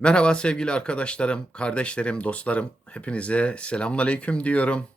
Merhaba sevgili arkadaşlarım, kardeşlerim, dostlarım. Hepinize selamünaleyküm diyorum.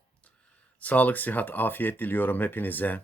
Sağlık, sıhhat, afiyet diliyorum hepinize.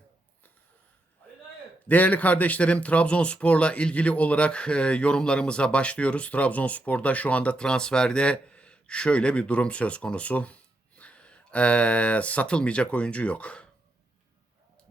Değerli kardeşlerim, Trabzonspor'la ilgili olarak e, yorumlarımıza başlıyoruz. Trabzonspor'da şu anda transferde şöyle bir durum söz konusu. E, satılmayacak oyuncu yok.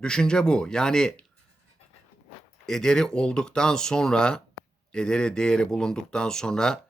Düşünce bu. Yani ederi olduktan sonra, ederi değeri bulunduktan sonra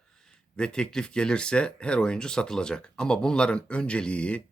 ve teklif gelirse her oyuncu satılacak. Ama bunların önceliği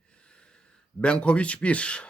Benkovic 1,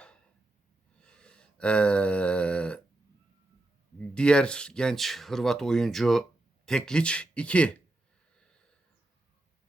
eee, diğer genç Hırvat oyuncu Tekliç 2.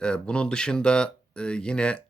Eee, bunun dışında eee, yine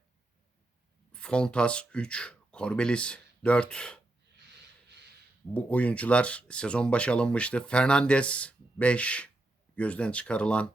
Fontas 3, Korbelis 4. Bu oyuncular sezon başı alınmıştı. Fernandes 5 gözden çıkarılan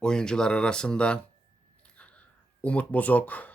oyuncular arasında. Umut Bozok,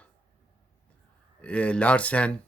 e, Larsen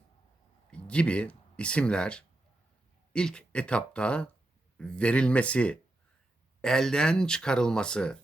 gibi isimler ilk etapta verilmesi, elden çıkarılması,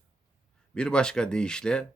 bir başka deyişle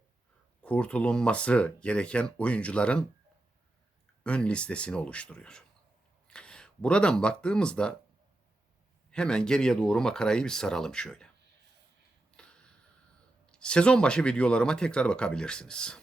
kurtulunması gereken oyuncuların ön listesini oluşturuyor. Buradan baktığımızda hemen geriye doğru makarayı bir saralım şöyle. Sezon başı videolarıma tekrar bakabilirsiniz.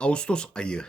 Ağustos ayı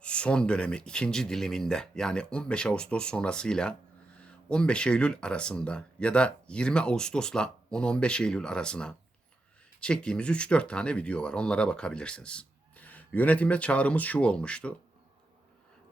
son dönemi ikinci diliminde yani 15 Ağustos sonrasıyla 15 Eylül arasında ya da 20 Ağustos'la 10-15 Eylül arasına çektiğimiz 3-4 tane video var. Onlara bakabilirsiniz. Yönetime çağrımız şu olmuştu.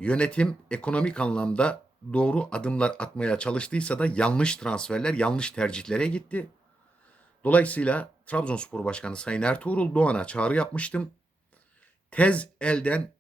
Yönetim ekonomik anlamda doğru adımlar atmaya çalıştıysa da yanlış transferler, yanlış tercihlere gitti. Dolayısıyla Trabzonspor Başkanı Sayın Ertuğrul Doğan'a çağrı yapmıştım. Tez elden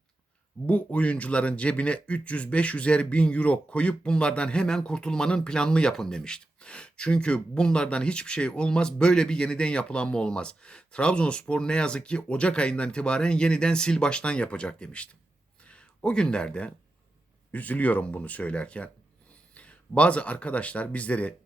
bu oyuncuların cebine 300-500'er bin euro koyup bunlardan hemen kurtulmanın planını yapın demiştim. Çünkü bunlardan hiçbir şey olmaz. Böyle bir yeniden yapılanma olmaz. Trabzonspor ne yazık ki Ocak ayından itibaren yeniden sil baştan yapacak demiştim. O günlerde üzülüyorum bunu söylerken. Bazı arkadaşlar bizleri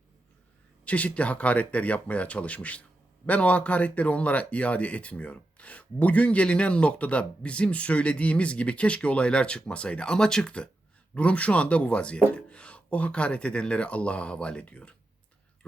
çeşitli hakaretler yapmaya çalışmıştı. Ben o hakaretleri onlara iade etmiyorum. Bugün gelinen noktada bizim söylediğimiz gibi keşke olaylar çıkmasaydı ama çıktı. Durum şu anda bu vaziyette. O hakaret edenleri Allah'a havale ediyorum.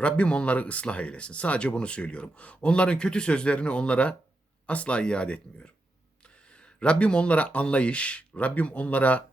Rabbim onları ıslah eylesin. Sadece bunu söylüyorum. Onların kötü sözlerini onlara asla iade etmiyorum. Rabbim onlara anlayış, Rabbim onlara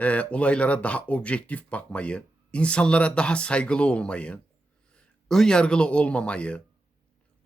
e, olaylara daha objektif bakmayı, insanlara daha saygılı olmayı, ön yargılı olmamayı,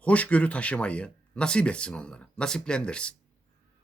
hoşgörü taşımayı nasip etsin onlara. Nasiplendirsin.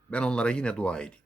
Ben onlara yine dua edeyim.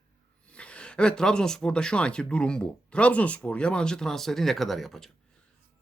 Evet Trabzonspor'da şu anki durum bu. Trabzonspor yabancı transferi ne kadar yapacak?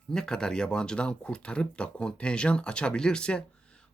Ne kadar yabancıdan kurtarıp da kontenjan açabilirse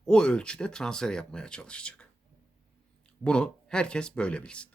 o ölçüde transfer yapmaya çalışacak. Bunu herkes böyle bilsin.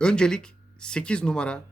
Öncelik 8 numara,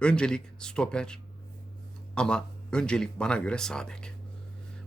öncelik stoper ama öncelik bana göre sağ bek.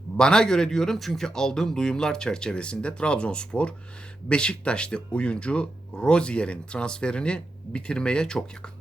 Bana göre diyorum çünkü aldığım duyumlar çerçevesinde Trabzonspor Beşiktaş'ta oyuncu Rozier'in transferini bitirmeye çok yakın.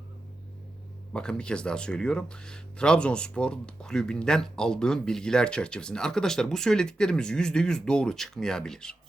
Bakın bir kez daha söylüyorum. Trabzonspor kulübünden aldığım bilgiler çerçevesinde. Arkadaşlar bu söylediklerimiz %100 doğru çıkmayabilir.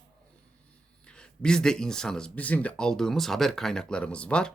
Biz de insanız. Bizim de aldığımız haber kaynaklarımız var.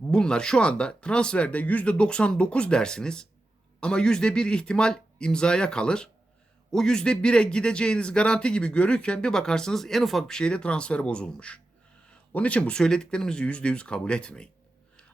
Bunlar şu anda transferde %99 dersiniz ama %1 ihtimal imzaya kalır. O %1'e gideceğiniz garanti gibi görürken bir bakarsınız en ufak bir şeyde transfer bozulmuş. Onun için bu söylediklerimizi %100 kabul etmeyin.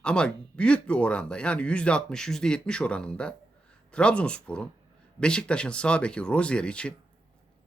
Ama büyük bir oranda yani %60, %70 oranında Trabzonspor'un Beşiktaş'ın sağ Rozier için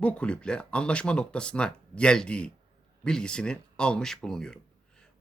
bu kulüple anlaşma noktasına geldiği bilgisini almış bulunuyorum.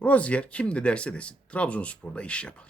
Rozier kim de derse desin Trabzonspor'da iş yapar.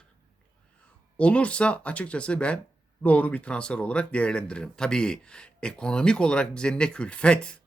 Olursa açıkçası ben doğru bir transfer olarak değerlendiririm. Tabii ekonomik olarak bize ne külfet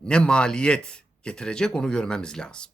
ne maliyet getirecek onu görmemiz lazım.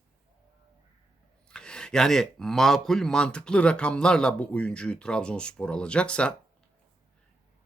Yani makul mantıklı rakamlarla bu oyuncuyu Trabzonspor alacaksa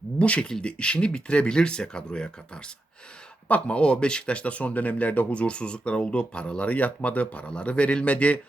bu şekilde işini bitirebilirse kadroya katarsa. Bakma o Beşiktaş'ta son dönemlerde huzursuzluklar oldu, paraları yatmadı, paraları verilmedi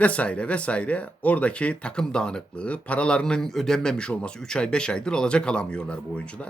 vesaire vesaire. Oradaki takım dağınıklığı, paralarının ödenmemiş olması 3 ay 5 aydır alacak alamıyorlar bu oyuncular.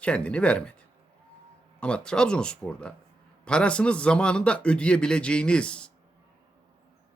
Kendini vermedi. Ama Trabzonspor'da parasını zamanında ödeyebileceğiniz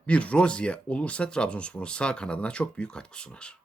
bir Rozier olursa Trabzonspor'un sağ kanadına çok büyük katkı sunar.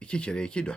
2 kere 2 4.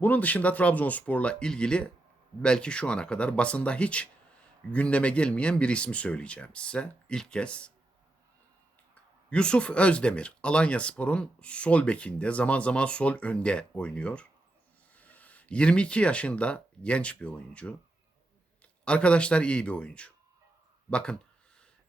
Bunun dışında Trabzonspor'la ilgili belki şu ana kadar basında hiç gündeme gelmeyen bir ismi söyleyeceğim size. İlk kez. Yusuf Özdemir, Alanya Spor'un sol bekinde, zaman zaman sol önde oynuyor. 22 yaşında genç bir oyuncu. Arkadaşlar iyi bir oyuncu. Bakın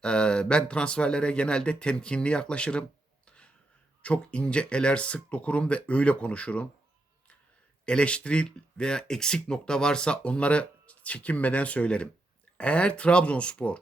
e, ben transferlere genelde temkinli yaklaşırım. Çok ince eler sık dokurum ve öyle konuşurum. Eleştiri veya eksik nokta varsa onları çekinmeden söylerim. Eğer Trabzonspor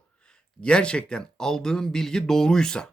gerçekten aldığım bilgi doğruysa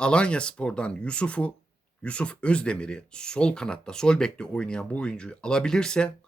Alanya Spor'dan Yusuf'u Yusuf Özdemir'i sol kanatta, sol bekte oynayan bu oyuncuyu alabilirse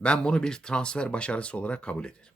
ben bunu bir transfer başarısı olarak kabul ederim.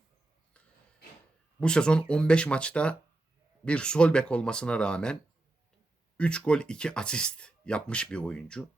Bu sezon 15 maçta bir sol bek olmasına rağmen 3 gol 2 asist yapmış bir oyuncu.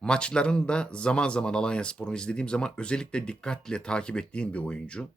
Maçlarını da zaman zaman Alanya Spor'unu izlediğim zaman özellikle dikkatle takip ettiğim bir oyuncu.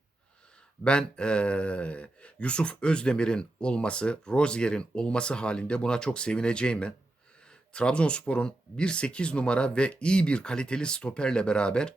Ben eee, Yusuf Özdemir'in olması, Rozier'in olması halinde buna çok sevineceğimi, Trabzonspor'un 1-8 numara ve iyi bir kaliteli stoperle beraber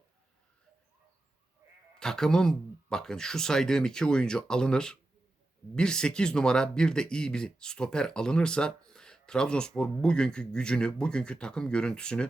takımın bakın şu saydığım iki oyuncu alınır. 1-8 numara bir de iyi bir stoper alınırsa Trabzonspor bugünkü gücünü, bugünkü takım görüntüsünü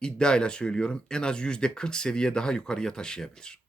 iddiayla söylüyorum en az %40 seviye daha yukarıya taşıyabilir.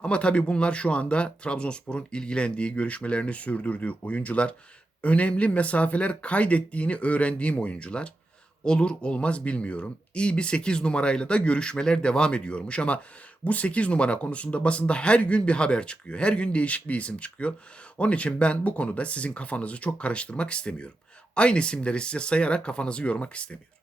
Ama tabii bunlar şu anda Trabzonspor'un ilgilendiği, görüşmelerini sürdürdüğü oyuncular. Önemli mesafeler kaydettiğini öğrendiğim oyuncular. Olur olmaz bilmiyorum. İyi bir 8 numarayla da görüşmeler devam ediyormuş ama bu 8 numara konusunda basında her gün bir haber çıkıyor. Her gün değişik bir isim çıkıyor. Onun için ben bu konuda sizin kafanızı çok karıştırmak istemiyorum. Aynı isimleri size sayarak kafanızı yormak istemiyorum.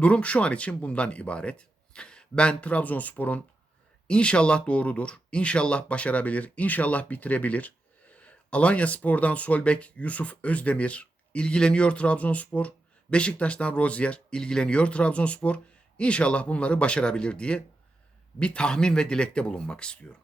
Durum şu an için bundan ibaret. Ben Trabzonspor'un İnşallah doğrudur. İnşallah başarabilir. İnşallah bitirebilir. Alanya Spor'dan Solbek Yusuf Özdemir ilgileniyor Trabzonspor. Beşiktaş'tan Rozier ilgileniyor Trabzonspor. İnşallah bunları başarabilir diye bir tahmin ve dilekte bulunmak istiyorum.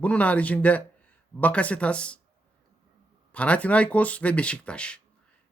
Bunun haricinde Bakasetas, Panathinaikos ve Beşiktaş.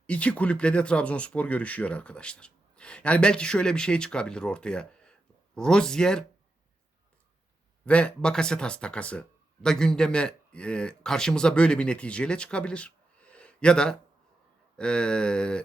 İki kulüple de Trabzonspor görüşüyor arkadaşlar. Yani belki şöyle bir şey çıkabilir ortaya. Rozier ve Bakasetas takası da gündeme e, karşımıza böyle bir neticeyle çıkabilir. Ya da e,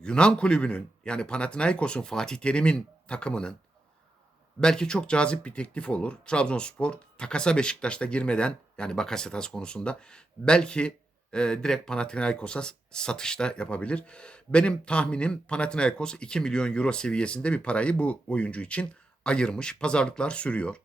Yunan kulübünün yani Panathinaikos'un Fatih Terim'in takımının belki çok cazip bir teklif olur. Trabzonspor takasa Beşiktaş'ta girmeden yani Bakasetas konusunda belki e, direkt Panathinaikos'a satışta yapabilir. Benim tahminim Panathinaikos 2 milyon euro seviyesinde bir parayı bu oyuncu için ayırmış. Pazarlıklar sürüyor.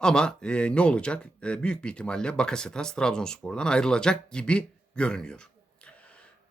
Ama e, ne olacak? E, büyük bir ihtimalle Bakasetas Trabzonspor'dan ayrılacak gibi görünüyor.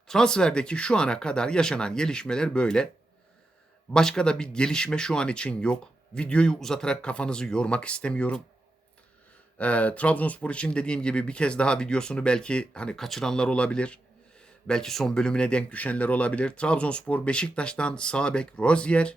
Transferdeki şu ana kadar yaşanan gelişmeler böyle. Başka da bir gelişme şu an için yok. Videoyu uzatarak kafanızı yormak istemiyorum. E, Trabzonspor için dediğim gibi bir kez daha videosunu belki hani kaçıranlar olabilir. Belki son bölümüne denk düşenler olabilir. Trabzonspor Beşiktaş'tan sağ bek Rozier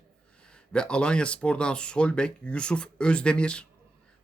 ve Alanya Spor'dan sol bek Yusuf Özdemir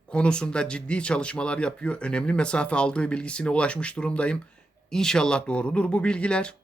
konusunda ciddi çalışmalar yapıyor. Önemli mesafe aldığı bilgisine ulaşmış durumdayım. İnşallah doğrudur bu bilgiler.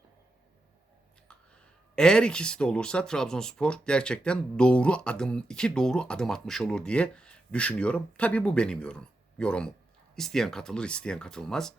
Eğer ikisi de olursa Trabzonspor gerçekten doğru adım, iki doğru adım atmış olur diye düşünüyorum. Tabii bu benim yorum, yorumum. İsteyen katılır, isteyen katılmaz.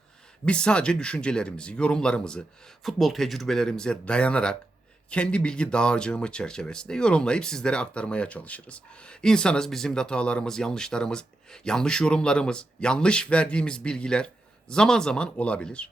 Biz sadece düşüncelerimizi, yorumlarımızı, futbol tecrübelerimize dayanarak kendi bilgi dağarcığımı çerçevesinde yorumlayıp sizlere aktarmaya çalışırız. İnsanız bizim hatalarımız, yanlışlarımız, yanlış yorumlarımız, yanlış verdiğimiz bilgiler zaman zaman olabilir.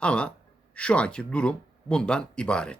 Ama şu anki durum bundan ibaret.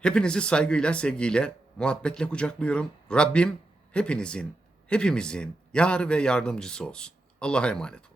Hepinizi saygıyla, sevgiyle, muhabbetle kucaklıyorum. Rabbim hepinizin, hepimizin yar ve yardımcısı olsun. Allah'a emanet olun.